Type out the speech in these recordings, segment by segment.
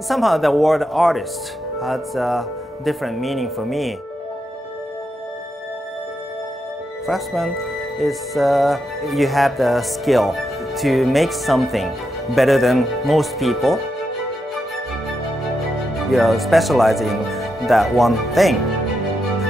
Somehow the word artist has a different meaning for me. Craftsman is uh, you have the skill to make something better than most people. You specialize in that one thing.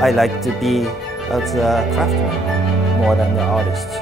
I like to be as a craftsman more than the artist. "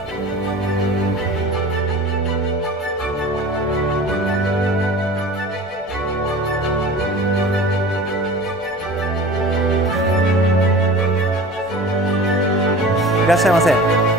らっしゃいませ."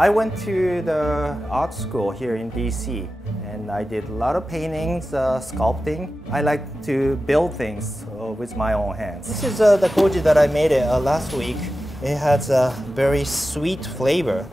I went to the art school here in DC and I did a lot of paintings, uh, sculpting. I like to build things uh, with my own hands. This is uh, the koji that I made it uh, last week. It has a very sweet flavor.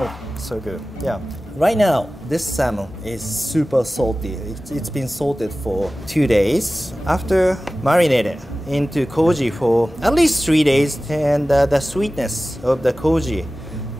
Oh, so good. Yeah. Right now, this salmon is super salty. It's, it's been salted for two days. After marinated, into koji for at least three days and uh, the sweetness of the koji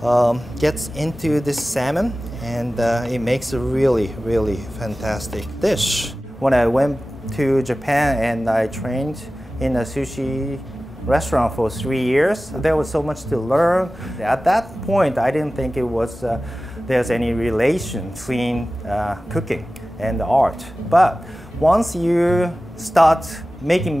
um, gets into this salmon and uh, it makes a really really fantastic dish. When I went to Japan and I trained in a sushi restaurant for three years, there was so much to learn. At that point, I didn't think it was uh, there's any relation between uh, cooking and art. But once you start making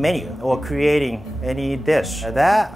menu or creating any dish, that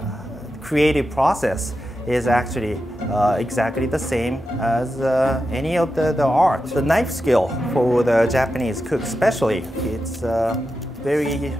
creative process is actually uh, exactly the same as uh, any of the, the art. The knife skill for the Japanese cook especially, it's uh, very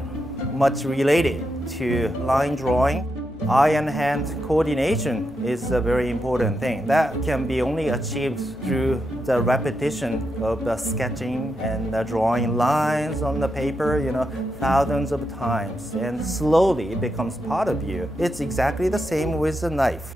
much related to line drawing eye and hand coordination is a very important thing. That can be only achieved through the repetition of the sketching and the drawing lines on the paper, you know, thousands of times. And slowly it becomes part of you. It's exactly the same with the knife.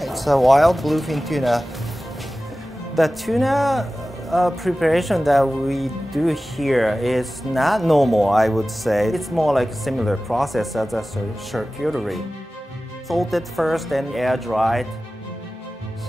It's a wild bluefin tuna. The tuna uh, preparation that we do here is not normal, I would say. It's more like similar process as a charcuterie. Salted first, then air dried.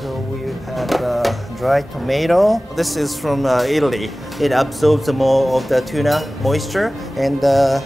So we have uh, dried tomato. This is from uh, Italy. It absorbs more of the tuna moisture and uh,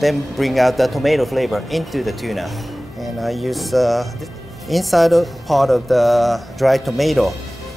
then bring out the tomato flavor into the tuna. And I use uh, inside part of the dried tomato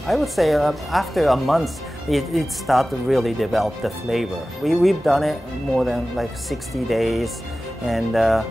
I would say uh, after a month, it, it started to really develop the flavor. We, we've done it more than like 60 days and uh,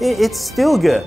it, it's still good.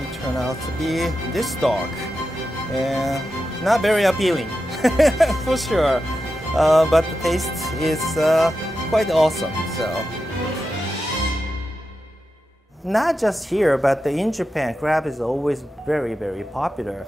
It turned out to be this dark and not very appealing for sure. Uh, but the taste is uh, quite awesome. So not just here, but in Japan, crab is always very, very popular.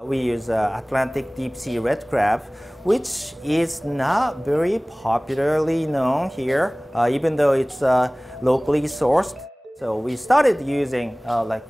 We use uh, Atlantic deep sea red crab, which is not very popularly known here, uh, even though it's uh, locally sourced. So we started using uh, like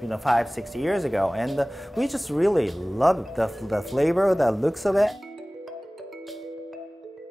you know five, six years ago, and we just really love the, the flavor, the looks of it.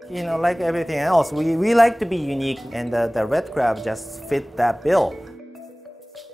You know, like everything else, we, we like to be unique, and the red crab just fit that bill.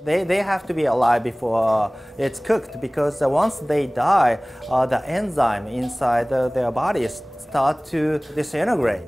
They, they have to be alive before uh, it's cooked because uh, once they die, uh, the enzyme inside their bodies start to disintegrate.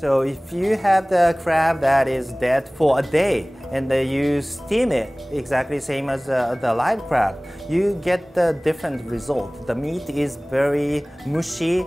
So if you have the crab that is dead for a day and you steam it exactly same as uh, the live crab, you get the different result. The meat is very mushy,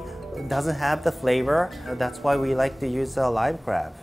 doesn't have the flavor. That's why we like to use a live crab.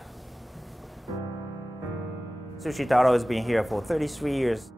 Sushi Taro has been here for 33 years.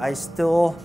I still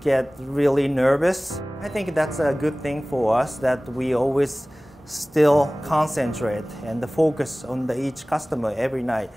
get really nervous. I think that's a good thing for us that we always still concentrate and focus on the each customer every night.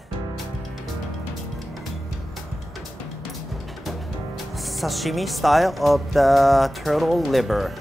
Sashimi style of the turtle liver.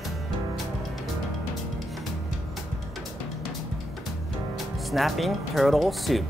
Snapping turtle soup.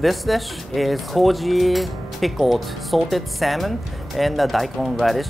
This dish is koji pickled salted salmon and the daikon radish.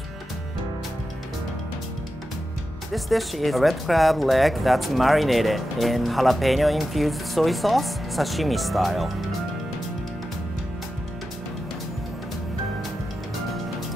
This dish is a red crab leg that's marinated in jalapeno infused soy sauce, sashimi style.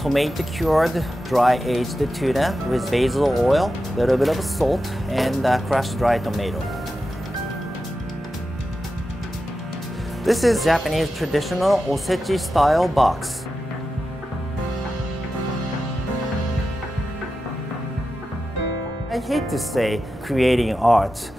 Tomato cured dry aged tuna with basil oil, a little bit of salt, and crushed dry tomato. This is Japanese traditional osechi style box. I hate to say creating art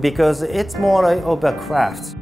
because it's more of a craft.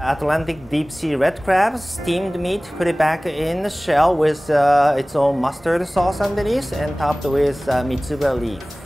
Atlantic deep sea red crabs, steamed meat, put it back in the shell with uh, its own mustard sauce underneath and topped with uh, mitsuba leaf.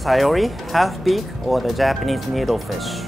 Sayori, half-beak, or the Japanese needlefish.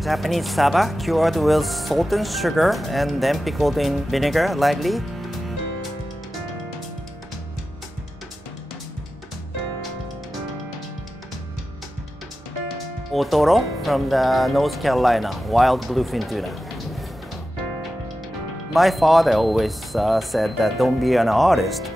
Japanese saba, cured with salt and sugar and then pickled in vinegar lightly. Otoro from the North Carolina, wild bluefin tuna. My father always uh, said that don't be an artist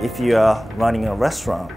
if you are running a restaurant.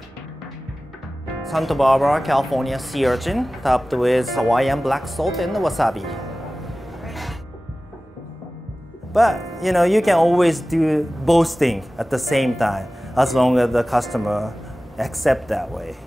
Santa Barbara, California sea urchin topped with Hawaiian black salt and wasabi. But you know, you can always do both things at the same time as long as the customer accept that way.